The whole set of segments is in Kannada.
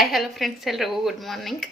ಹಾಯ್ ಹಲೋ ಫ್ರೆಂಡ್ಸ್ ಎಲ್ರಿಗೂ ಗುಡ್ ಮಾರ್ನಿಂಗ್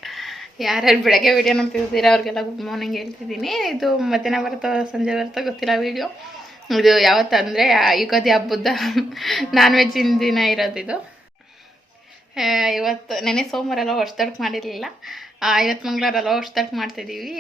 ಯಾರ್ಯಾರು ಬೆಳಗ್ಗೆ ವೀಡಿಯೋ ನೋಡ್ತಿದ್ದೀರಾ, ಅವ್ರಿಗೆಲ್ಲ ಗುಡ್ ಮಾರ್ನಿಂಗ್ ಹೇಳ್ತಿದ್ದೀನಿ. ಇದು ಮಧ್ಯಾಹ್ನ ಬರ್ತಾ ಸಂಜೆ ಬರ್ತಾ ಗೊತ್ತಿಲ್ಲ ವೀಡಿಯೋ ಇದು ಯಾವತ್ತಂದರೆ ಯುಗಾದಿ ಹಬ್ಬದ ನಾನ್ ವೆಜ್ಜಿನ ದಿನ ಇರೋದಿದು ಇವತ್ತು ನೆನೆ ಸೋಮವಾರ ಎಲ್ಲ ಮಾಡಿರಲಿಲ್ಲ. ಇವತ್ತು ಮಂಗಳವಾರ ವರ್ಷದಡ್ಕೆ ಮಾಡ್ತಿದ್ದೀವಿ.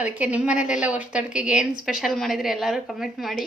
ಅದಕ್ಕೆ ನಿಮ್ಮ ಮನೇಲೆಲ್ಲ ಏನು ಸ್ಪೆಷಲ್ ಮಾಡಿದರೆ ಎಲ್ಲರೂ ಕಮೆಂಟ್ ಮಾಡಿ.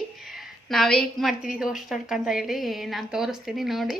ನಾವು ಮಾಡ್ತೀವಿ ವರ್ಷದಡ್ಕೆ ಅಂತ ಹೇಳಿ ನಾನು ತೋರಿಸ್ತೀನಿ ನೋಡಿ.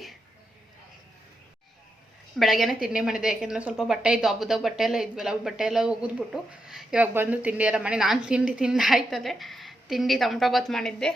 ಬೆಳಗ್ಗೆನೇ ತಿಂಡಿ ಮಾಡಿದ್ದೆ ಯಾಕೆಂದರೆ ಸ್ವಲ್ಪ ಬಟ್ಟೆ ಇದ್ದು ಹಬ್ಬದ ಬಟ್ಟೆ ಎಲ್ಲ ಇದ್ವಲ್ಲ ಬಟ್ಟೆ ಎಲ್ಲ ಒಗೆದ್ಬಿಟ್ಟು ಇವಾಗ ಬಂದು ತಿಂಡಿ ಎಲ್ಲ ಮಾಡಿ, ನಾನು ತಿಂಡಿ ತಿಂದು ಆಯ್ತದೆ ತಿಂಡಿ ಟೊಮಟೊ ಬಾತ್ ಮಾಡಿದ್ದೆ.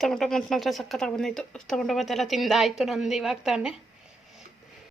ಟೊಮಟೊ ಬಾತ್ ಮಾತ್ರ ಸಖತ್ತಾಗಿ ಬಂದಿತ್ತು. ಟೊಮಟೊ ಬಾತ್ ಎಲ್ಲ ತಿಂದಾಯಿತು ನಂದು ಇವಾಗ ತಾನೆ.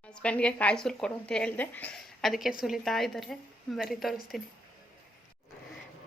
ಹಸ್ಬೆಂಡ್ಗೆ ಕಾಯಿ ಸುಲ್ ಕೊಡು ಅಂತ ಹೇಳಿದೆ. ಅದಕ್ಕೆ ಸುಲಿತಾ ಇದ್ದಾರೆ. ಬರಿ ತೋರಿಸ್ತೀನಿ.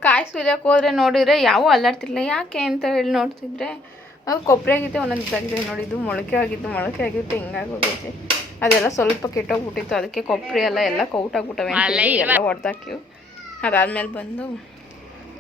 ಕಾಯಿ ಸುಲಿಯೋಕೆ ಹೋದ್ರೆ ನೋಡಿದರೆ ಯಾವ ಅಲ್ಲಾಡ್ತಿರಲಿಲ್ಲ ಯಾಕೆ ಅಂತ ಹೇಳಿ ನೋಡ್ತಿದ್ರೆ ಕೊಬ್ಬರಿ ಆಗಿತ್ತು, ಒಂದೊಂದು ಇದಾಗಿದೆ ನೋಡಿದ್ದು ಮೊಳಕೆ ಆಗಿದ್ದು ಮೊಳಕೆ ಆಗಿತ್ತು ಹಿಂಗಾಗೋಗೈತೆ ಅದೆಲ್ಲ ಸ್ವಲ್ಪ ಕೆಟ್ಟೋಗ್ಬಿಟ್ಟಿತ್ತು. ಅದಕ್ಕೆ ಕೊಬ್ಬರಿ ಎಲ್ಲ ಎಲ್ಲ ಕೌಟಾಗ್ಬಿಟ್ಟವೆ ಎಲ್ಲ ಹೊಡೆದಾಕಿವು ಅದಾದ್ಮೇಲೆ ಬಂದು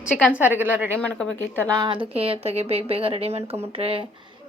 ಚಿಕನ್ ಸಾರಿಗೆಲ್ಲ ರೆಡಿ ಮಾಡ್ಕೋಬೇಕಿತ್ತಲ್ಲ, ಅದಕ್ಕೆ ತೆಗೆ ಬೇಗ ಬೇಗ ರೆಡಿ ಮಾಡ್ಕೊಂಬಿಟ್ರೆ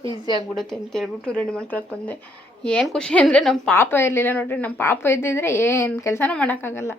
ಈಸಿ ಆಗಿಬಿಡುತ್ತೆ ಅಂತ ಹೇಳ್ಬಿಟ್ಟು ರೆಡಿ ಮಾಡ್ಕೊಳಕ್ಕೆ ಬಂದೆ. ಏನು ಖುಷಿ ಅಂದರೆ ನಮ್ಮ ಪಾಪ ಇರಲಿಲ್ಲ ನೋಡ್ರಿ ನಮ್ಮ ಪಾಪ ಇದ್ದಿದ್ರೆ ಏನು ಕೆಲಸನೂ ಮಾಡೋಕ್ಕಾಗಲ್ಲ.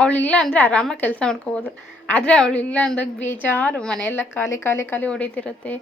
ಅವಳಿಲ್ಲ ಅಂದರೆ ಆರಾಮಾಗಿ ಕೆಲಸ ಮಾಡ್ಕೋಬೋದು. ಆದರೆ ಅವಳಿಲ್ಲ ಅಂದಾಗ ಬೇಜಾರು, ಮನೆಯೆಲ್ಲ ಖಾಲಿ ಖಾಲಿ ಖಾಲಿ ಹೊಡಿತಿರುತ್ತೆ.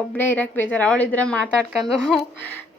ಒಬ್ಬಳೇ ಇರೋಕ್ಕೆ ಬೇಜಾರು. ಅವಳಿದ್ರೆ ಮಾತಾಡ್ಕೊಂಡು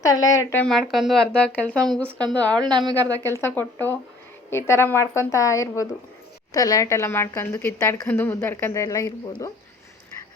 ತಲೆ ರೊಟ್ಟೆ ಮಾಡ್ಕೊಂಡು ಅರ್ಧ ಕೆಲಸ ಮುಗಿಸ್ಕೊಂಡು ಅವಳು ನಮಗೆ ಅರ್ಧ ಕೆಲಸ ಕೊಟ್ಟು ಈ ಥರ ಮಾಡ್ಕೊತಾ ಇರ್ಬೋದು. ತಲೆಟೆಲ್ಲ ಮಾಡ್ಕೊಂಡು ಕಿತ್ತಾಡ್ಕೊಂಡು ಮುದ್ದಾಡ್ಕೊಂಡು ಎಲ್ಲ ಇರ್ಬೋದು.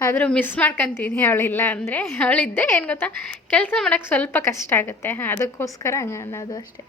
ಆದರೂ ಮಿಸ್ ಮಾಡ್ಕೊತೀನಿ ಅವಳಿಲ್ಲ ಅಂದರೆ. ಅವಳಿದ್ದೆ ಏನು ಗೊತ್ತಾ? ಕೆಲಸ ಮಾಡೋಕ್ಕೆ ಸ್ವಲ್ಪ ಕಷ್ಟ ಆಗುತ್ತೆ. ಅದಕ್ಕೋಸ್ಕರ ಹಂಗೆ ಅನ್ನೋದು ಅಷ್ಟೇ.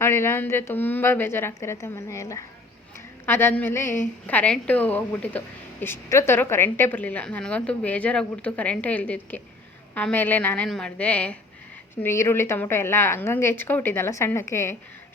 ಅವಳಿಲ್ಲ ಅಂದರೆ ತುಂಬ ಬೇಜಾರಾಗ್ತಿರತ್ತೆ ಮನೆಯೆಲ್ಲ. ಅದಾದಮೇಲೆ ಕರೆಂಟು ಹೋಗ್ಬಿಟ್ಟಿತ್ತು. ಎಷ್ಟು ತರೋ ಕರೆಂಟೇ ಬರಲಿಲ್ಲ. ನನಗಂತೂ ಬೇಜಾರಾಗ್ಬಿಡ್ತು ಕರೆಂಟೇ ಇಲ್ದಿದ್ದಕ್ಕೆ. ಆಮೇಲೆ ನಾನೇನು ಮಾಡಿದೆ? ಈರುಳ್ಳಿ, ಟೊಮೊಟೊ ಎಲ್ಲ ಹಂಗಂಗೆ ಹೆಚ್ಕೊಬಿಟ್ಟಿದ್ದಲ್ಲ ಸಣ್ಣಕ್ಕೆ.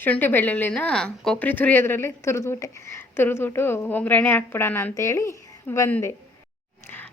ಶುಂಠಿ ಬೆಳ್ಳುಳ್ಳಿನ ಕೊಬ್ಬರಿ ತುರಿಯೋದ್ರಲ್ಲಿ ತುರಿದ್ಬಿಟ್ಟೆ. ತುರಿದ್ಬಿಟ್ಟು ಒಗ್ಗರಣೆ ಹಾಕ್ಬಿಡೋಣ ಅಂತೇಳಿ ಬಂದೆ.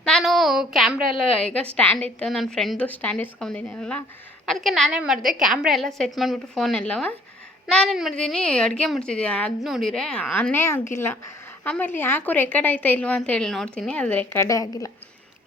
ನಾನು ಕ್ಯಾಮ್ರಾ ಎಲ್ಲ ಈಗ ಸ್ಟ್ಯಾಂಡ್ ಇತ್ತು. ನನ್ನ ಫ್ರೆಂಡು ಸ್ಟ್ಯಾಂಡ್ ಇಸ್ಕೊಂಡಿದ್ದೀನಲ್ಲ, ಅದಕ್ಕೆ ನಾನೇ ಮಾಡಿದೆ, ಕ್ಯಾಮ್ರಾ ಎಲ್ಲ ಸೆಟ್ ಮಾಡಿಬಿಟ್ಟು ಫೋನೆಲ್ಲವ ನಾನೇನು ಮಾಡಿದ್ದೀನಿ, ಅಡುಗೆ ಮಾಡ್ತಿದ್ದೆ. ಅದು ನೋಡಿದರೆ ಆನೇ ಆಗಿಲ್ಲ. ಆಮೇಲೆ ಯಾಕೋ ರೆಕಾರ್ಡ್ ಆಯ್ತಾ ಇಲ್ವಾ ಅಂತ ಹೇಳಿ ನೋಡ್ತೀನಿ ಅದು ರೆಕಾರ್ಡೇ ಆಗಿಲ್ಲ.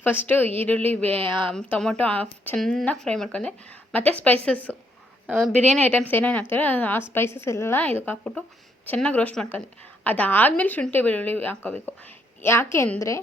ಫಸ್ಟು ಈರುಳ್ಳಿ, ಬೇ ಟೊಮೊಟೊ ಚೆನ್ನಾಗಿ ಫ್ರೈ ಮಾಡ್ಕೊಂಡೆ. ಮತ್ತು ಸ್ಪೈಸಸ್ಸು ಬಿರಿಯಾನಿ ಐಟಮ್ಸ್ ಏನೇನು ಹಾಕ್ತಾರೆ ಆ ಸ್ಪೈಸಸ್ ಎಲ್ಲ ಇದಕ್ಕೆ ಹಾಕ್ಬಿಟ್ಟು ಚೆನ್ನಾಗಿ ರೋಸ್ಟ್ ಮಾಡ್ಕೊಂಡೆ ಅದಾದಮೇಲೆ ಶುಂಠಿ ಬೆಳ್ಳುಳ್ಳಿ ಹಾಕ್ಕೋಬೇಕು ಯಾಕೆ ಅಂದರೆ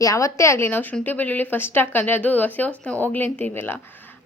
ಯಾವತ್ತೇ ಆಗಲಿ ನಾವು ಶುಂಠಿ ಬೆಳ್ಳುಳ್ಳಿ ಫಸ್ಟ್ ಹಾಕಂದ್ರೆ ಅದು ಹಸಿ ವಾಸನೆ ಹೋಗ್ಲಿ ಅಂತೀವಲ್ಲ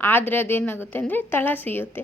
ಆದರೆ ಅದೇನಾಗುತ್ತೆ ಅಂದರೆ ತಳ ಸಿಗುತ್ತೆ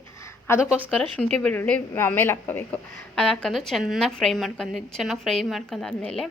ಅದಕ್ಕೋಸ್ಕರ ಶುಂಠಿ ಬೆಳ್ಳುಳ್ಳಿ ಆಮೇಲೆ ಹಾಕ್ಕೋಬೇಕು. ಅದು ಹಾಕೊಂಡು ಚೆನ್ನಾಗಿ ಫ್ರೈ ಮಾಡ್ಕೊಂಡು ಚೆನ್ನಾಗಿ ಫ್ರೈ ಮಾಡ್ಕೊಂಡಾದ್ಮೇಲೆ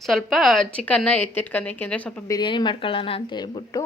ಸ್ವಲ್ಪ ಚಿಕನ್ನ ಎತ್ತಿಟ್ಕೊಂಡು ಏಕೆಂದರೆ ಸ್ವಲ್ಪ ಬಿರಿಯಾನಿ ಮಾಡ್ಕೊಳ್ಳೋಣ ಅಂತ ಹೇಳ್ಬಿಟ್ಟು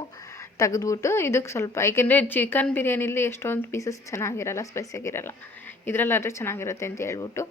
ತೆಗೆದ್ಬಿಟ್ಟು ಇದಕ್ಕೆ ಸ್ವಲ್ಪ, ಏಕೆಂದರೆ ಚಿಕನ್ ಬಿರಿಯಾನಿಲಿ ಎಷ್ಟೊಂದು ಪೀಸಸ್ ಚೆನ್ನಾಗಿರಲ್ಲ ಸ್ಪೈಸಿಯಾಗಿರಲ್ಲ ಇದರಲ್ಲಾದರೆ ಚೆನ್ನಾಗಿರುತ್ತೆ ಅಂತ ಹೇಳ್ಬಿಟ್ಟು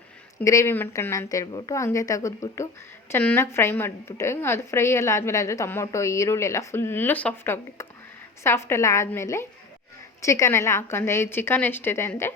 ಗ್ರೇವಿ ಮಾಡ್ಕೊಳ್ಳೋಣ ಅಂತ ಹೇಳ್ಬಿಟ್ಟು ಹಂಗೆ ತೆಗೆದ್ಬಿಟ್ಟು ಚೆನ್ನಾಗಿ ಫ್ರೈ ಮಾಡಿಬಿಟ್ಟು, ಅದು ಫ್ರೈ ಎಲ್ಲ ಆದಮೇಲೆ ಆದರೆ ಟೊಮೊಟೊ, ಈರುಳ್ಳಿ ಎಲ್ಲ ಫುಲ್ಲು ಸಾಫ್ಟ್ ಆಗಬೇಕು. ಸಾಫ್ಟ್ ಎಲ್ಲ ಆದಮೇಲೆ ಚಿಕನ್ ಎಲ್ಲ ಹಾಕೊಂಡೆ ಈ ಚಿಕನ್ ಎಷ್ಟಿದೆ ಅಂದರೆ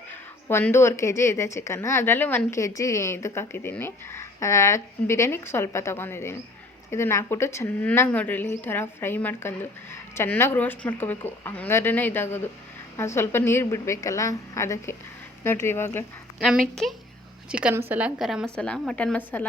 ಒಂದೂವರೆ ಕೆ ಜಿ ಇದೆ ಚಿಕನ್ ಅದರಲ್ಲಿ ಒಂದು ಕೆ ಜಿ ಇದಕ್ಕೆ ಹಾಕಿದ್ದೀನಿ. ಬಿರಿಯಾನಿಗೆ ಸ್ವಲ್ಪ ತೊಗೊಂಡಿದ್ದೀನಿ. ಇದನ್ನ ಹಾಕ್ಬಿಟ್ಟು ಚೆನ್ನಾಗಿ ನೋಡ್ರಿ ಈ ಥರ ಫ್ರೈ ಮಾಡ್ಕೊಂಡು. ಚೆನ್ನಾಗಿ ರೋಸ್ಟ್ ಮಾಡ್ಕೋಬೇಕು. ಹಂಗಾದ್ರೆ ಇದಾಗೋದು. ಅದು ಸ್ವಲ್ಪ ನೀರು ಬಿಡಬೇಕಲ್ಲ, ಅದಕ್ಕೆ. ನೋಡಿರಿ ಇವಾಗ ಆಮೇಲೆ ಚಿಕನ್ ಮಸಾಲ, ಗರಂ ಮಸಾಲ ಮಟನ್ ಮಸಾಲ,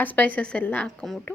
ಆ ಸ್ಪೈಸಸ್ ಎಲ್ಲ ಹಾಕ್ಕೊಂಬಿಟ್ಟು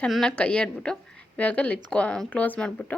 ಚೆನ್ನಾಗಿ ಕೈ ಆಡ್ಬಿಟ್ಟು ಇವಾಗ ಲಿಟ್ ಕ್ಲೋಸ್ ಮಾಡಿಬಿಟ್ಟು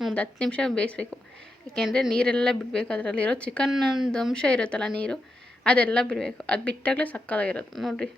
ಒಂದು ಹತ್ತು ನಿಮಿಷ ಬೇಯಿಸ್ಬೇಕು. ಏಕೆಂದರೆ ನೀರೆಲ್ಲ ಬಿಡಬೇಕು. ಅದರಲ್ಲಿರೋ ಚಿಕನ್ನೊಂದು ಅಂಶ ಇರುತ್ತಲ್ಲ ನೀರು, ಅದೆಲ್ಲ ಬಿಡಬೇಕು. ಅದು ಬಿಟ್ಟಾಗಲೇ ಸಕ್ಕದಾಗಿರೋದು ನೋಡಿರಿ.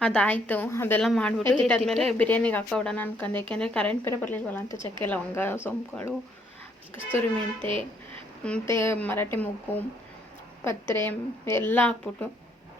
ಅದಾಯಿತು. ಅದೆಲ್ಲ ಮಾಡಿಬಿಟ್ಟು ಇಟ್ಟಾದ್ಮೇಲೆ ಬಿರಿಯಾನಿಗೆ ಹಾಕೋಬಿಡೋಣ ಅನ್ಕೊಂಡೆ ಯಾಕೆಂದರೆ ಕರೆಂಟ್ ಬೇರೆ ಬರಲಿಲ್ವಲ್ಲ ಅಂತ ಚಕ್ಕೆ ಲವಂಗ ಸೊಂಪುಗಳು ಕಸ್ತೂರಿ ಮೆಂತೆ ಮತ್ತು ಮರಾಠಿ ಮೊಗ್ಗು ಪತ್ರೆ ಎಲ್ಲ ಹಾಕ್ಬಿಟ್ಟು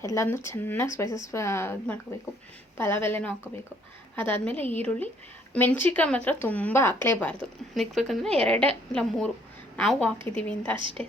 ಎಲ್ಲನೂ ಚೆನ್ನಾಗಿ ಸ್ಪೈಸಸ್ ಇದು ಮಾಡ್ಕೋಬೇಕು. ಪಲಾವ್ ಎಲ್ಲನೂ ಹಾಕ್ಕೋಬೇಕು. ಅದಾದಮೇಲೆ ಈರುಳ್ಳಿ ಮೆಣ್ಸಿನ್ಕಾಯಿ ಮಾತ್ರ ತುಂಬ ಹಾಕ್ಲೇಬಾರ್ದು. ನಿಕ್ಬೇಕಂದ್ರೆ ಎರಡೇ ಇಲ್ಲ ಮೂರು. ನಾವು ಹಾಕಿದ್ದೀವಿ ಅಂತ ಅಷ್ಟೇ.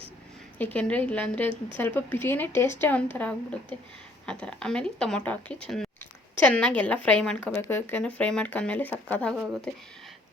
ಏಕೆಂದರೆ ಇಲ್ಲಾಂದರೆ ಸ್ವಲ್ಪ ಬಿರಿಯಾನಿ ಟೇಸ್ಟೇ ಒಂಥರ ಆಗಿಬಿಡುತ್ತೆ. ಆ ಥರ. ಆಮೇಲೆ ಟೊಮೊಟೊ ಹಾಕಿ ಚೆನ್ನ ಚೆನ್ನಾಗಿ ಎಲ್ಲ ಫ್ರೈ ಮಾಡ್ಕೋಬೇಕು. ಯಾಕೆಂದರೆ ಫ್ರೈ ಮಾಡ್ಕೊಂಡ್ಮೇಲೆ ಸಕ್ಕತ್ತಾಗುತ್ತೆ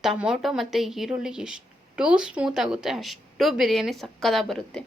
ಟೊಮೊಟೊ ಮತ್ತು ಈರುಳ್ಳಿ ಎಷ್ಟು ಸ್ಮೂತ್ ಆಗುತ್ತೆ, ಅಷ್ಟು ಬಿರಿಯಾನಿ ಸಕ್ಕತ್ತಾಗಿ ಬರುತ್ತೆ.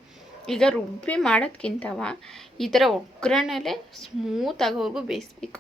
ಈಗ ರುಬ್ಬಿ ಮಾಡೋದ್ಕಿಂತವ ಈ ಥರ ಒಗ್ಗರಣೆಲೆ ಸ್ಮೂತ್ ಆಗೋವರೆಗೂ ಬೇಯಿಸ್ಬೇಕು.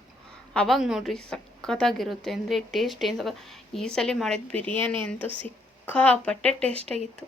ಅವಾಗ ನೋಡಿರಿ ಸಖತ್ತಾಗಿರುತ್ತೆ ಅಂದರೆ ಟೇಸ್ಟ್ ಏನು ಸಕ ಈ ಸಲ ಮಾಡಿದ ಬಿರಿಯಾನಿ ಅಂತೂ ಸಿಕ್ಕಾಪಟ್ಟೆ ಟೇಸ್ಟಾಗಿತ್ತು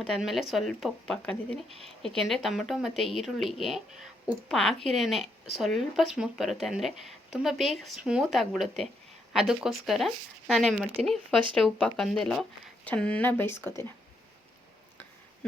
ಅದಾದಮೇಲೆ ಸ್ವಲ್ಪ ಉಪ್ಪು ಹಾಕೊಂಡಿದ್ದೀನಿ ಏಕೆಂದರೆ ಟೊಮೊಟೊ ಮತ್ತು ಈರುಳ್ಳಿಗೆ ಉಪ್ಪು ಹಾಕಿರೇ ಸ್ವಲ್ಪ ಸ್ಮೂತ್ ಬರುತ್ತೆ. ಅಂದರೆ ತುಂಬ ಬೇಗ ಸ್ಮೂತ್ ಆಗಿಬಿಡುತ್ತೆ. ಅದಕ್ಕೋಸ್ಕರ ನಾನೇನು ಮಾಡ್ತೀನಿ ಫಸ್ಟ್ ಉಪ್ಪು ಹಾಕಂದೆಲ್ಲ ಚೆನ್ನಾಗಿ ಬೇಯಿಸ್ಕೊತೀನಿ.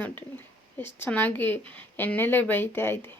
ನೋಡಿರಿ, ಎಷ್ಟು ಚೆನ್ನಾಗಿ ಎಣ್ಣೆಲೇ ಬೇಯ್ತಾ ಐತೆ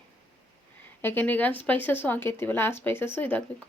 ಯಾಕೆಂದರೆ ಈಗ ಸ್ಪೈಸಸ್ಸು ಹಾಕಿರ್ತೀವಲ್ಲ, ಆ ಸ್ಪೈಸಸ್ಸು ಇದಾಗಬೇಕು.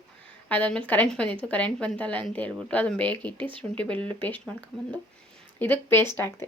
ಅದಾದಮೇಲೆ ಕರೆಂಟ್ ಬಂದಿತ್ತು ಕರೆಂಟ್ ಬಂತಲ್ಲ ಅಂತ ಹೇಳ್ಬಿಟ್ಟು ಅದನ್ನು ಬೇಕಿಟ್ಟು ಶುಂಠಿ, ಬೆಳ್ಳುಳ್ಳಿ ಪೇಸ್ಟ್ ಮಾಡ್ಕೊಂಬಂದು ಇದಕ್ಕೆ ಪೇಸ್ಟ್ ಹಾಕ್ತೆ.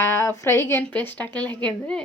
ಆ ಫ್ರೈಗೆ ಏನು ಪೇಸ್ಟ್ ಹಾಕಲಿಲ್ಲ ಯಾಕೆಂದರೆ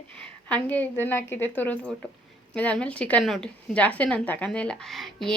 ಹಾಗೆ ಇದನ್ನು ಹಾಕಿದೆ ತುರಿದ್ಬಿಟ್ಟು. ಇದಾದ್ಮೇಲೆ ಚಿಕನ್ ನೋಡಿರಿ. ಜಾಸ್ತಿ ನಾನು ತಗೊಂಡೇ ಇಲ್ಲ.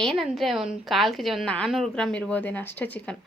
ಏನಂದರೆ ಒಂದು ಕಾಲು ಕೆ ಜಿ ಒಂದು ನಾನ್ನೂರು ಗ್ರಾಮ್ ಇರ್ಬೋದೇನೋ ಅಷ್ಟೇ ಚಿಕನ್.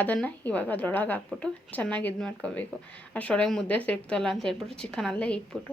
ಅದನ್ನು ಇವಾಗ ಅದ್ರೊಳಗೆ ಹಾಕ್ಬಿಟ್ಟು ಚೆನ್ನಾಗಿ ಇದು ಮಾಡ್ಕೋಬೇಕು. ಅಷ್ಟರೊಳಗೆ ಮುದ್ದೆ ಸಿಗ್ತಲ್ಲ ಅಂತ ಹೇಳ್ಬಿಟ್ಟು ಚಿಕನ್ ಅಲ್ಲೇ ಇಟ್ಬಿಟ್ಟು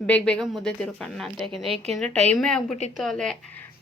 ಬೇಗ ಬೇಗ ಮುದ್ದೆ ತಿರ್ಕೊಳ್ಳೋಣ ಅಂತ ಯಾಕೆಂದರೆ ಏಕೆಂದರೆ ಟೈಮೇ ಆಗಿಬಿಟ್ಟಿತ್ತು ಅಲ್ಲೇ.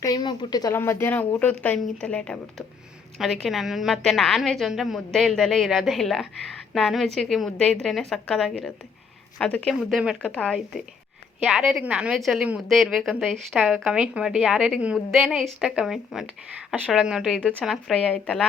ಟೈಮ್ ಆಗಿಬಿಟ್ಟಿತ್ತಲ್ಲ ಮಧ್ಯಾಹ್ನ ಊಟದ ಟೈಮ್ಗಿಂತ ಲೇಟ್ ಆಗ್ಬಿಡ್ತು. ಅದಕ್ಕೆ ನಾನು ಮತ್ತು ನಾನ್ ವೆಜ್ ಅಂದರೆ ಮುದ್ದೆ ಇಲ್ದಲೇ ಇರೋದೇ ಇಲ್ಲ. ನಾನ್ ವೆಜ್ಜಿಗೆ ಮುದ್ದೆ ಇದ್ರೇ ಸಕ್ಕದಾಗಿರುತ್ತೆ. ಅದಕ್ಕೆ ಮುದ್ದೆ ಮಾಡ್ಕೊತಾ ಇದ್ದೆ. ಯಾರ್ಯಾರಿಗೆ ನಾನ್ ವೆಜ್ಜಲ್ಲಿ ಮುದ್ದೆ ಇರಬೇಕಂತ ಇಷ್ಟ ಕಮೆಂಟ್ ಮಾಡಿ, ಯಾರ್ಯಾರಿಗೆ ಮುದ್ದೆನೇ ಇಷ್ಟ ಕಮೆಂಟ್ ಮಾಡಿರಿ. ಅಷ್ಟರೊಳಗೆ ನೋಡಿರಿ ಇದು ಚೆನ್ನಾಗಿ ಫ್ರೈ ಆಯ್ತಲ್ಲ,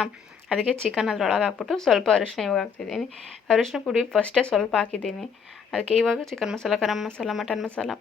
ಅದಕ್ಕೆ ಚಿಕನ್ ಅದ್ರೊಳಗೆ ಹಾಕ್ಬಿಟ್ಟು ಸ್ವಲ್ಪ ಅರಿಶಿನ ಇವಾಗ ಹಾಕ್ತಿದ್ದೀನಿ. ಅರಿಶಿನ ಪುಡಿ ಫಸ್ಟೇ ಸ್ವಲ್ಪ ಹಾಕಿದ್ದೀನಿ. ಅದಕ್ಕೆ ಇವಾಗ ಚಿಕನ್ ಮಸಾಲ, ಗರಂ ಮಸಾಲ ಮಟನ್ ಮಸಾಲ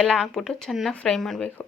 ಎಲ್ಲ ಹಾಕ್ಬಿಟ್ಟು ಚೆನ್ನಾಗಿ ಫ್ರೈ ಮಾಡಬೇಕು.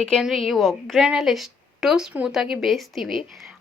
ಏಕೆಂದರೆ ಈ ಒಗ್ಗರಣೆಲ್ಲ ಎಷ್ಟು ಸ್ಮೂತಾಗಿ ಬೇಯಿಸ್ತೀವಿ,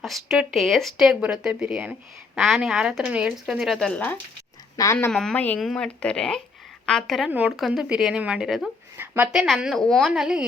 ಅಷ್ಟು ಟೇಸ್ಟಿಯಾಗಿ ಬರುತ್ತೆ ಬಿರಿಯಾನಿ. ನಾನು ಯಾರ ಹತ್ರನೂ ಹೇಳ್ಸ್ಕೊಂಡಿರೋದಲ್ಲ, ನಾನು ನಮ್ಮಮ್ಮ ಹೆಂಗೆ ಮಾಡ್ತಾರೆ ಆ ಥರ ನೋಡ್ಕೊಂಡು ಬಿರಿಯಾನಿ ಮಾಡಿರೋದು. ಮತ್ತು ನನ್ನ ಓನಲ್ಲಿ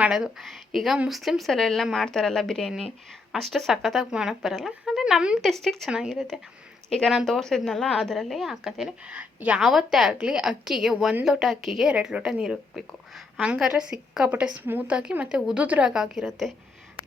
ಮಾಡೋದು. ಈಗ ಮುಸ್ಲಿಮ್ಸಲ್ಲೆಲ್ಲ ಮಾಡ್ತಾರಲ್ಲ ಬಿರಿಯಾನಿ, ಅಷ್ಟು ಸಖತ್ತಾಗಿ ಮಾಡೋಕ್ಕೆ ಬರಲ್ಲ. ಅಂದರೆ ನಮ್ಮ ಟೇಸ್ಟಿಗೆ ಚೆನ್ನಾಗಿರುತ್ತೆ. ಈಗ ನಾನು ತೋರಿಸಿದ್ನಲ್ಲ, ಅದರಲ್ಲಿ ಹಾಕೋತೀನಿ ಯಾವತ್ತೇ ಆಗಲಿ ಅಕ್ಕಿಗೆ ಒಂದು ಲೋಟ ಅಕ್ಕಿಗೆ ಎರಡು ಲೋಟ ನೀರು ಹಾಕಬೇಕು. ಹಂಗಾದ್ರೆ ಸಿಕ್ಕಾಪಟ್ಟೆ ಸ್ಮೂತಾಗಿ ಮತ್ತು ಉದುದ್ರಾಗಿರುತ್ತೆ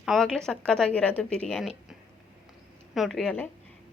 ಆವಾಗಲೇ ಸಕ್ಕತ್ತಾಗಿರೋದು ಬಿರಿಯಾನಿ. ನೋಡ್ರಿ ಅಲ್ಲೇ,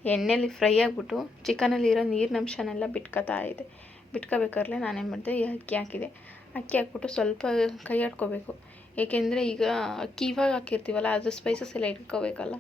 ಎಣ್ಣೆಲಿ ಫ್ರೈ ಆಗಿಬಿಟ್ಟು ಚಿಕನಲ್ಲಿರೋ ನೀರಿನಂಶನೆಲ್ಲ ಬಿಟ್ಕೊತಾ ಇದೆ. ಬಿಟ್ಕೋಬೇಕಾದ್ರೆ ನಾನೇನು ಮಾಡಿದೆ, ಈ ಅಕ್ಕಿ ಹಾಕಿದೆ. ಅಕ್ಕಿ ಹಾಕ್ಬಿಟ್ಟು ಸ್ವಲ್ಪ ಕೈ ಆಡ್ಕೋಬೇಕು ಏಕೆಂದರೆ ಈಗ ಅಕ್ಕಿ ಇವಾಗ ಹಾಕಿರ್ತೀವಲ್ಲ, ಅದು ಸ್ಪೈಸಸ್ ಎಲ್ಲ ಇಟ್ಕೋಬೇಕಲ್ಲ.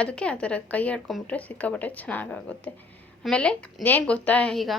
ಅದಕ್ಕೆ ಆ ಥರ ಕೈ ಆಡ್ಕೊಂಬಿಟ್ರೆ ಸಿಕ್ಕಾಪಟ್ಟೆ ಚೆನ್ನಾಗಾಗುತ್ತೆ. ಆಮೇಲೆ ಏನು ಗೊತ್ತಾ ಈಗ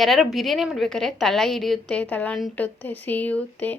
ಯಾರು ಬಿರಿಯಾನಿ ಮಾಡ್ಬೇಕಾದ್ರೆ ತಲೆ ಹಿಡಿಯುತ್ತೆ, ತಲೆ ಅಂಟುತ್ತೆ, ಸೀಯುತ್ತೆ.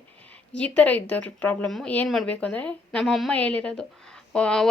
ಈ ಥರ ಇದ್ದವ್ರ ಪ್ರಾಬ್ಲಮ್ಮು ಏನು ಮಾಡಬೇಕು ಅಂದರೆ, ನಮ್ಮ ಅಮ್ಮ ಹೇಳಿರೋದು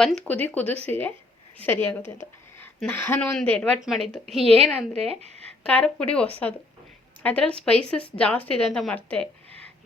ಒಂದು ಕುದಿ ಕುದಿಸಿದ್ರೆ ಸರಿಯಾಗುತ್ತೆ ಅಂತ. ನಾನು ಒಂದು ಎಡ್ವರ್ಟ್ ಮಾಡಿದ್ದು. ಏನಂದರೆ ಖಾರದ ಪುಡಿ ಹೊಸದು. ಅದ್ರಲ್ಲಿ ಸ್ಪೈಸಸ್ ಜಾಸ್ತಿ ಇದೆ ಅಂತ ಮರ್ತೆ.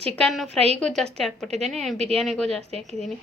ಚಿಕನ್ನು ಫ್ರೈಗೂ ಜಾಸ್ತಿ ಹಾಕ್ಬಿಟ್ಟಿದ್ದೀನಿ, ಬಿರಿಯಾನಿಗೂ ಜಾಸ್ತಿ ಹಾಕಿದ್ದೀನಿ.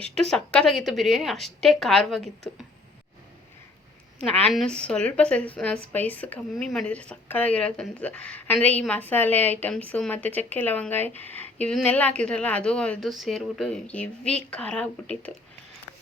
ಎಷ್ಟು ಸಕ್ಕತ್ತಾಗಿತ್ತು ಬಿರಿಯಾನಿ, ಅಷ್ಟೇ ಖಾರವಾಗಿತ್ತು. ನಾನು ಸ್ವಲ್ಪ ಸ್ಪೈಸ್ ಕಮ್ಮಿ ಮಾಡಿದರೆ ಸಕ್ಕತ್ತಾಗಿರೋದಂತ. ಅಂದರೆ ಈ ಮಸಾಲೆ ಐಟಮ್ಸು ಮತ್ತು ಚಕ್ಕೆ ಲವಂಗ ಇವನ್ನೆಲ್ಲ ಹಾಕಿದ್ರಲ್ಲ, ಅದು ಅದು ಸೇರಿಬಿಟ್ಟು ಹೆವಿ ಖಾರ ಆಗ್ಬಿಟ್ಟಿತ್ತು.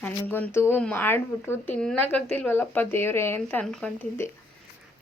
ನನಗಂತೂ ಮಾಡಿಬಿಟ್ಟು ತಿನ್ನೋಕ್ಕಾಗ್ತಿಲ್ವಲ್ಲಪ್ಪ ದೇವರೇ ಅಂತ ಅಂದ್ಕೊತಿದ್ದೆ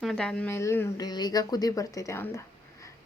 ಅದಾದಮೇಲೆ ನೋಡಿ ಈಗ ಕುದಿ ಬರ್ತಿದೆ ಒಂದು.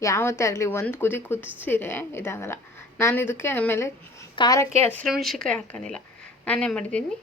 ಯಾವತ್ತೇ ಆಗಲಿ ಒಂದು ಕುದಿ ಕುದಿಸಿದ್ರೆ ಇದಾಗಲ್ಲ. ನಾನು ಇದಕ್ಕೆ ಆಮೇಲೆ ಖಾರಕ್ಕೆ ಹಸಿರು ಮೆಣ್ಸಿನ್ಕಾಯಿ ಹಾಕೋದಿಲ್ಲ ನಾನೇನು ಮಾಡಿದ್ದೀನಿ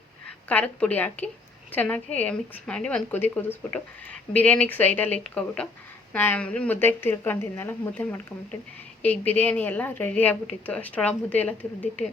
ಖಾರದ ಪುಡಿ ಹಾಕಿ ಚೆನ್ನಾಗಿ ಮಿಕ್ಸ್ ಮಾಡಿ ಒಂದು ಕುದಿ ಕುದಿಸ್ಬಿಟ್ಟು ಬಿರಿಯಾನಿಗೆ ಸೈಡಲ್ಲಿ ಇಟ್ಕೊಬಿಟ್ಟು ನಾನು ಮುದ್ದೆಗೆ ತಿರ್ಕೊಂಡಿದ್ನಲ್ಲ, ಮುದ್ದೆ ಮಾಡ್ಕೊಂಬಿಟ್ಟಿದ್ದೆ ಈಗ ಬಿರಿಯಾನಿ ಎಲ್ಲ ರೆಡಿ ಆಗಿಬಿಟ್ಟಿತ್ತು. ಅಷ್ಟರೊಳಗೆ ಮುದ್ದೆ ಎಲ್ಲ ತಿರುದಿಟ್ಟು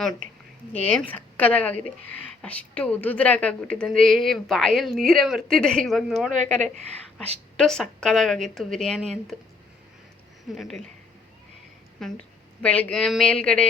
ನೋಡಿರಿ. ಏನು ಸಕ್ಕದಾಗಿದೆ ಅಷ್ಟು ಉದುದ್ರಾಗಾಗ್ಬಿಟ್ಟಿದೆ ಅಂದರೆ ಬಾಯಲ್ಲಿ ನೀರೇ ಬರ್ತಿದೆ ಇವಾಗ ನೋಡ್ಬೇಕಾದ್ರೆ. ಅಷ್ಟು ಸಕ್ಕದಾಗಿತ್ತು ಬಿರಿಯಾನಿ ಅಂತ. ನೋಡಿರಿ ನೋಡಿರಿ. ಬೆಳಗ್ಗೆ ಮೇಲ್ಗಡೆ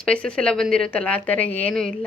ಸ್ಪೈಸಸ್ ಎಲ್ಲ ಬಂದಿರುತ್ತಲ್ಲ, ಆ ಥರ ಏನೂ ಇಲ್ಲ.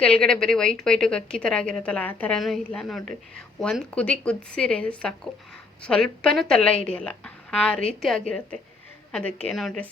ಕೆಳಗಡೆ ಬರೀ ವೈಟ್ ವೈಟಿಗೆ ಅಕ್ಕಿ ಥರ ಆಗಿರುತ್ತಲ್ಲ, ಆ ಥರನೂ ಇಲ್ಲ ನೋಡಿರಿ. ಒಂದು ಕುದಿ ಕುದಿಸಿರೆ ಸಾಕು. ಸ್ವಲ್ಪನೂ ತಲ್ಲ ಹಿಡಿಯಲ್ಲ. ಆ ರೀತಿ ಆಗಿರುತ್ತೆ. ಅದಕ್ಕೆ ನೋಡಿರಿ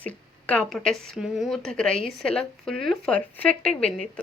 ಸಿಕ್ಕಾಪಟ್ಟೆ ಸ್ಮೂತಾಗಿ ರೈಸ್ ಎಲ್ಲ ಫುಲ್ಲು ಪರ್ಫೆಕ್ಟಾಗಿ ಬೆಂದಿತ್ತು.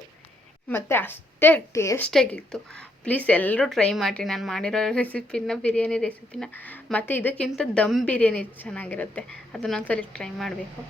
ಮತ್ತು ಅಷ್ಟೇ ಟೇಸ್ಟಾಗಿತ್ತು ಪ್ಲೀಸ್ ಎಲ್ಲರೂ ಟ್ರೈ ಮಾಡಿರಿ. ನಾನು ಮಾಡಿರೋ ರೆಸಿಪಿನ ಬಿರಿಯಾನಿ ರೆಸಿಪಿನ ಮತ್ತು ಇದಕ್ಕಿಂತ ದಮ್ ಬಿರಿಯಾನಿ ಚೆನ್ನಾಗಿರುತ್ತೆ. ಅದನ್ನೊಂದ್ಸಲಿ ಟ್ರೈ ಮಾಡಬೇಕು.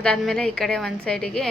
ಅದಾದಮೇಲೆ ಈ ಕಡೆ ಒಂದು ಸೈಡಿಗೆ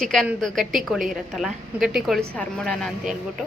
ಚಿಕನ್ದು ಗಟ್ಟಿ ಕೋಳಿ ಇರುತ್ತಲ್ಲ, ಗಟ್ಟಿ ಕೋಳಿ ಸಾರು ಮಾಡೋಣ ಅಂತ ಹೇಳ್ಬಿಟ್ಟು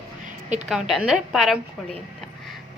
ಇಟ್ಕೊಂಬಿಟ್ಟೆ ಅಂದರೆ ಪಾರಮ್ ಕೋಳಿ ಅಂತ.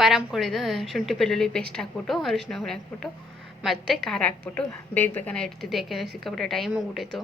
ಪಾರಮ್ ಕೋಳಿದು ಶುಂಠಿ ಬೆಳ್ಳುಳ್ಳಿ ಪೇಸ್ಟ್ ಹಾಕ್ಬಿಟ್ಟು ಅರಿಶಿನ ಹುಳಿ ಹಾಕ್ಬಿಟ್ಟು ಮತ್ತು ಖಾರ ಹಾಕ್ಬಿಟ್ಟು ಬೇಗ ಬೇಗನೆ ಇಡ್ತಿದ್ದೆ. ಯಾಕೆಂದರೆ ಸಿಕ್ಕಾಪಟ್ಟೆ ಟೈಮ್ ಹೋಗ್ಬಿಟ್ಟಿತ್ತು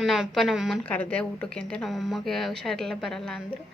ನಮ್ಮಪ್ಪ ನಮ್ಮಮ್ಮನ ಕರೆದೆ ಊಟಕ್ಕೆ ಅಂತ. ನಮ್ಮಮ್ಮಗೆ ಹುಷಾರಿಲ್ಲ, ಬರಲ್ಲ ಅಂದರು.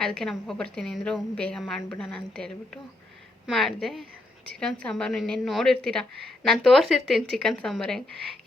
ಅದಕ್ಕೆ ನಮ್ಮಪ್ಪ ಬರ್ತೀನಿ ಅಂದರು. ಬೇಗ ಮಾಡಿಬಿಡೋಣ ಅಂತ ಹೇಳ್ಬಿಟ್ಟು ಮಾಡಿದೆ. ಚಿಕನ್ ಸಾಂಬಾರು ಇನ್ನೇನು ನೋಡಿರ್ತೀರ? ನಾನು ತೋರಿಸಿರ್ತೀನಿ ಚಿಕನ್ ಸಾಂಬಾರು.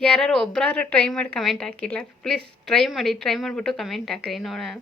ಯಾರು ಒಬ್ಬರಾದ್ರು ಟ್ರೈ ಮಾಡಿ ಕಮೆಂಟ್ ಹಾಕಿಲ್ಲ. ಪ್ಲೀಸ್ ಟ್ರೈ ಮಾಡಿ ಟ್ರೈ ಮಾಡಿಬಿಟ್ಟು ಕಮೆಂಟ್ ಹಾಕಿರಿ ನೋಡೋಣ.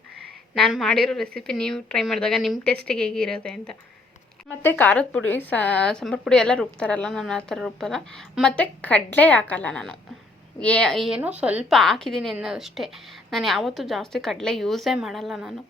ನಾನು ಮಾಡಿರೋ ರೆಸಿಪಿ ನೀವು ಟ್ರೈ ಮಾಡಿದಾಗ ನಿಮ್ಮ ಟೇಸ್ಟಿಗೆ ಹೇಗಿರುತ್ತೆ ಅಂತ. ಮತ್ತು ಖಾರದ ಪುಡಿ ಸಾಂಬಾರು ಪುಡಿ ಎಲ್ಲ ರುಬ್ತಾರಲ್ಲ, ನಾನು ಆ ಥರ ರುಬ್ಬಲ್ಲ. ಮತ್ತು ಕಡಲೆ ಹಾಕಲ್ಲ ನಾನು. ಏ, ಏನೋ ಸ್ವಲ್ಪ ಹಾಕಿದ್ದೀನಿ ಅನ್ನೋದಷ್ಟೇ. ನಾನು ಯಾವತ್ತೂ ಜಾಸ್ತಿ ಕಡಲೆ ಯೂಸೇ ಮಾಡಲ್ಲ ನಾನು.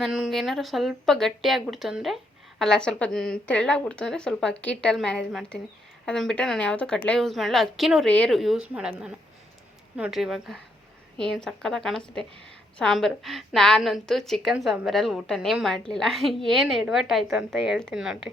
ನನಗೇನಾರು ಸ್ವಲ್ಪ ಗಟ್ಟಿ ಆಗಿಬಿಡ್ತು ಅಂದರೆ, ಅಲ್ಲ ಸ್ವಲ್ಪ ತೆಳ್ಳಾಗ್ಬಿಡ್ತು ಅಂದರೆ ಸ್ವಲ್ಪ ಅಕ್ಕಿ ಹಿಟ್ಟಲ್ಲಿ ಮ್ಯಾನೇಜ್ ಮಾಡ್ತೀನಿ. ಅದನ್ನು ಬಿಟ್ಟರೆ ನಾನು ಯಾವತ್ತೂ ಕಡಲೆ ಯೂಸ್ ಮಾಡಲ್ಲ. ಅಕ್ಕಿನೂ ರೇರು ಯೂಸ್ ಮಾಡೋದು ನಾನು. ನೋಡಿರಿ ಇವಾಗ, ಏನು ಸಕ್ಕತ್ತಾಗಿ ಕಾಣಿಸ್ತಿದೆ. ಸಾಂಬಾರು. ನಾನಂತೂ ಚಿಕನ್ ಸಾಂಬಾರಲ್ಲಿ ಊಟನೇ ಮಾಡಲಿಲ್ಲ. ಏನು ಎಡ್ವರ್ಟ್ ಆಯಿತು ಅಂತ ಹೇಳ್ತೀನಿ ನೋಡಿರಿ.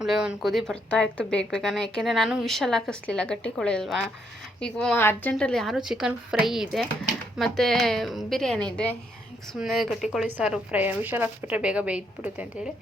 ಒಳ್ಳೆ ಒಂದು ಕುದಿ ಬರ್ತಾ ಇತ್ತು ಬೇಗ ಬೇಗನೆ. ಯಾಕೆಂದರೆ ನಾನು ವಿಷಲ್ ಹಾಕಿಸ್ಲಿಲ್ಲ, ಗಟ್ಟಿ ಕೊಳೆಯಲ್ವಾ ಈಗ ಅರ್ಜೆಂಟಲ್ಲಿ ಯಾರು ಚಿಕನ್ ಫ್ರೈ ಇದೆ, ಮತ್ತು ಬಿರಿಯಾನಿ ಇದೆ. ಸುಮ್ಮನೆ ಗಟ್ಟಿ ಕೋಳಿ ಸಾರು ಫ್ರೈ, ವಿಷಲ್ ಹಾಕ್ಸ್ಬಿಟ್ರೆ ಬೇಗ ಬೇಯ್ದುಬಿಡುತ್ತೆ ಅಂತೇಳಿ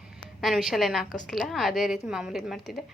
ನಾನು ವಿಷಲ್ ಏನು ಹಾಕಿಸ್ಲಿಲ್ಲ. ಅದೇ ರೀತಿ ಮಾಮೂಲಿ ಇದು ಮಾಡ್ತಿದ್ದೆ.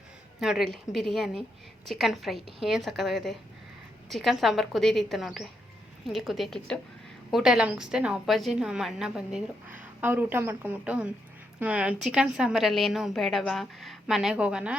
ನೋಡ್ರಿ ಇಲ್ಲಿ ಬಿರಿಯಾನಿ, ಚಿಕನ್ ಫ್ರೈ. ಏನು ಸಕ್ಕತ್ತಾಗಿದೆ ಚಿಕನ್ ಸಾಂಬಾರು ಕುದೀತಿತ್ತು ನೋಡ್ರಿ. ಹಿಂಗೆ ಕುದಿಯೋಕ್ಕಿಟ್ಟು ಊಟ ಎಲ್ಲ ಮುಗಿಸ್ದೆ ನಮ್ಮ ಅಪ್ಪಾಜಿ, ನಮ್ಮ ಅಣ್ಣ ಬಂದಿದ್ದರು ಅವ್ರು ಊಟ ಮಾಡ್ಕೊಂಬಿಟ್ಟು ಚಿಕನ್ ಸಾಂಬಾರಲ್ಲಿ ಏನು ಬೇಡವಾ, ಮನೆಗೆ ಹೋಗೋಣ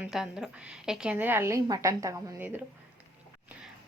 ಅಂತ ಅಂದರು. ಏಕೆಂದರೆ ಅಲ್ಲಿ ಮಟನ್ ತಗೊಂಬಂದಿದ್ರು.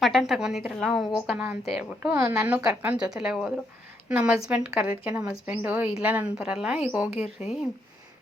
ಮಟನ್ ತಗೊಂಬಂದಿದ್ರಲ್ಲ, ಹೋಗೋಣ ಅಂತ ಹೇಳ್ಬಿಟ್ಟು ನಾನು ಕರ್ಕೊಂಡು ಜೊತೆಲೇ ಹೋದರು. ನಮ್ಮ ಹಸ್ಬೆಂಡ್ ಕರೆದಿದ್ದಕ್ಕೆ ನಮ್ಮ ಹಸ್ಬೆಂಡು ಇಲ್ಲ ನಾನು ಬರಲ್ಲ, ಈಗ ಹೋಗಿರ್ರಿ.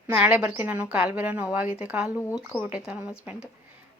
ನಾಳೆ ಬರ್ತೀನಿ, ನಾನು ಕಾಲು ಬೇರೆ ನೋವಾಗಿದೆ, ಕಾಲು ಊದ್ಕೊಬಿಟ್ಟೈತೆ ನಮ್ಮ ಹಸ್ಬೆಂಡು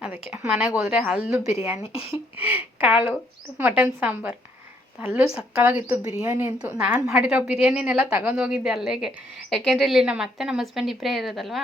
ಅದಕ್ಕೆ ಮನೆಗೆ ಹೋದರೆ ಅಲ್ಲೂ ಬಿರಿಯಾನಿ. ಕಾಳು, ಮಟನ್ ಸಾಂಬಾರು. ಅಲ್ಲೂ ಸಕ್ಕತ್ತಾಗಿತ್ತು ಬಿರಿಯಾನಿ ಅಂತೂ. ನಾನು ಮಾಡಿರೋ ಬಿರಿಯಾನಿನೆಲ್ಲ ತಗೊಂಡು ಹೋಗಿದ್ದೆ ಅಲ್ಲಿಗೆ. ಯಾಕೆಂದರೆ ಇಲ್ಲಿ ನಮ್ಮ ಅತ್ತೆ, ನಮ್ಮ ಹಸ್ಬೆಂಡ್ ಇಬ್ಬರೇ ಇರೋದಲ್ವಾ?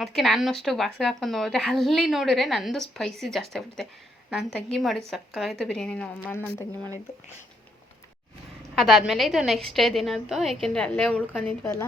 ಅದಕ್ಕೆ ನಾನು ಅಷ್ಟು ಬಾಕ್ಸ್ಗೆ ಹಾಕೊಂಡು ಹೋದರೆ ಅಲ್ಲಿ ನೋಡಿದ್ರೆ ನಂದು ಸ್ಪೈಸಿ ಜಾಸ್ತಿ ಆಗ್ಬಿಡುತ್ತೆ ನನ್ನ ತಂಗಿ ಮಾಡಿದ್ದು ಸಕ್ಕತ್ತಾಗಿತ್ತು ಬಿರಿಯಾನಿ. ನಮ್ಮ ಅಮ್ಮ ನನ್ನ ತಂಗಿ ಮಾಡಿದ್ದು. ಅದಾದಮೇಲೆ ಇದು ನೆಕ್ಸ್ಟ್ ಡೇ ದಿನದ್ದು. ಯಾಕೆಂದರೆ ಅಲ್ಲೇ ಉಳ್ಕೊಂಡಿದ್ವಲ್ಲ.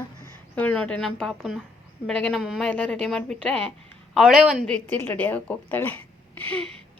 ಇವಳು ನೋಡ್ರಿ ನಮ್ಮ ಪಾಪುನ. ಬೆಳಗ್ಗೆ ನಮ್ಮಮ್ಮ ಎಲ್ಲ ರೆಡಿ ಮಾಡಿಬಿಟ್ರೆ ಅವಳೇ ಒಂದು ರೀತಿಲಿ ರೆಡಿಯಾಗಕ್ಕೆ ಹೋಗ್ತಾಳೆ.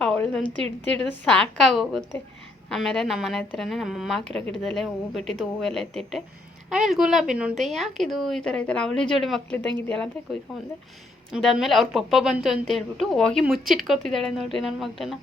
ಅವಳದಂತೂ ಹಿಡ್ದು ಹಿಡ್ದು ಸಾಕಾಗೋಗುತ್ತೆ. ಆಮೇಲೆ ನಮ್ಮ ಮನೆ ಹತ್ರನೇ ನಮ್ಮಮ್ಮ ಹಾಕಿರೋ ಗಿಡದಲ್ಲೇ ಹೂವು ಬಿಟ್ಟಿದ್ದು, ಹೂವೆಲ್ಲ ಎತ್ತಿಟ್ಟೆ, ಆಮೇಲೆ ಗುಲಾಬಿ ನೋಡಿದೆ, ಯಾಕಿದು ಈ ಥರ ಈ ಥರ ಅವಳಿ ಜೋಡಿ ಮಕ್ಳಿದ್ದಂಗೆ ಇದೆಯಲ್ಲ ಅಂತ ಕುಯ್ಕೊಂಡೆ ಅದಾದಮೇಲೆ ಅವ್ರ ಪಪ್ಪ ಬಂತು ಅಂತ ಹೇಳ್ಬಿಟ್ಟು ಹೋಗಿ ಮುಚ್ಚಿಟ್ಕೋತಿದ್ದಾಳೆ ನೋಡಿರಿ ನನ್ನ ಮಗಳನ್ನ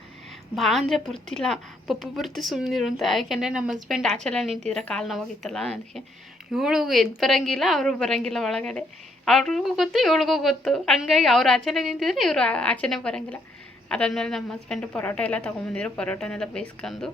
ಬಾ ಅಂದರೆ ಬರ್ತಿಲ್ಲ. ಪಪ್ಪ ಬರ್ತಿ ಸುಮ್ಮನಿರು ಅಂತ. ಯಾಕೆಂದರೆ ನಮ್ಮ ಹಸ್ಬೆಂಡ್ ಆಚೆಲ್ಲ ನಿಂತಿದ್ರೆ, ಕಾಲು ನೋವಾಗಿತ್ತಲ್ಲ, ಅದಕ್ಕೆ. ಇವಳು ಎದ್ದು ಬರೋಂಗಿಲ್ಲ, ಅವರು ಬರೋಂಗಿಲ್ಲ ಒಳಗಡೆ. ಅವ್ರಿಗೂ ಗೊತ್ತು, ಇವಳಿಗೂ ಗೊತ್ತು. ಹಂಗಾಗಿ ಅವ್ರು ಆಚೆನೇ ನಿಂತಿದ್ರೆ ಇವರು ಆಚೆನೇ ಬರೋಂಗಿಲ್ಲ. ಅದಾದಮೇಲೆ ನಮ್ಮ ಹಸ್ಬೆಂಡು ಪರೋಟ ಎಲ್ಲ ತೊಗೊಂಬಂದಿದ್ರು. ಪರೋಟನೆಲ್ಲ ಬೇಯಿಸ್ಕೊಂಡು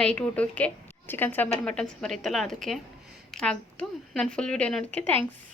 ನೈಟ್ ಊಟಕ್ಕೆ ಚಿಕನ್ ಸಾಂಬಾರು ಮಟನ್ ಸಾಂಬಾರು ಇತ್ತಲ್ಲ, ಅದಕ್ಕೆ ಆಗ್ತು ನಾನು ಫುಲ್ ವೀಡಿಯೋ ನೋಡೋಕ್ಕೆ ಥ್ಯಾಂಕ್ಸ್